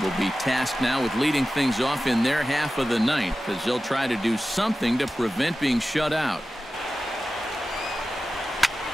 will be tasked now with leading things off in their half of the ninth as they'll try to do something to prevent being shut out.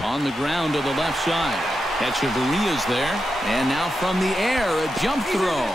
On the ground to the left side. Hechavarria's there. And now from the air, a jump throw.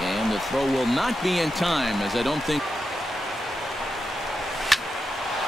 And the throw will not be in time as I don't think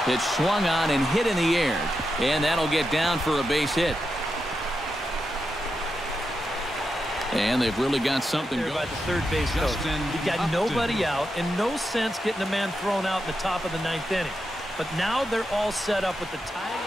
it's swung on and hit in the air. And that'll get down for a base hit. And they've really got something there going. by the third base coach. You got Upton. nobody out and no sense getting a man thrown out in the top of the ninth inning. But now they're all set up with the tie.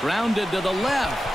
Grounded to the left.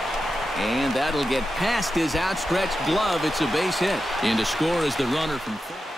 And that'll get past his outstretched glove. It's a base hit. And to score is the runner from third.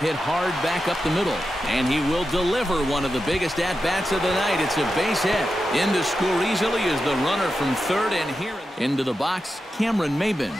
Hit hard back up the middle. And he will deliver one of the biggest at-bats of the night. It's a base hit. In to score easily is the runner from third. And here into the box, Cameron Maybin.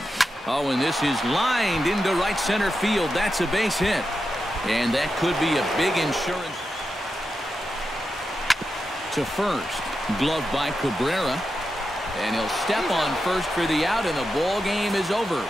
Oh, and this is lined into right center field. That's a base hit. And that could be a big insurance to first. Glove by Cabrera. And he'll step on first for the out, and the ball game is over.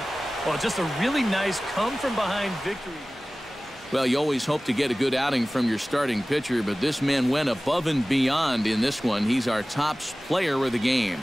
Well, just a really nice come-from-behind victory. Well, you always hope to get a good outing from your starting pitcher, but this man went above and beyond in this one. He's our top player of the game.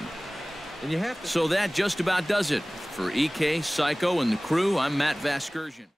And you have to So that just about does it. For EK, Psycho, and the crew, I'm Matt Vasgersian.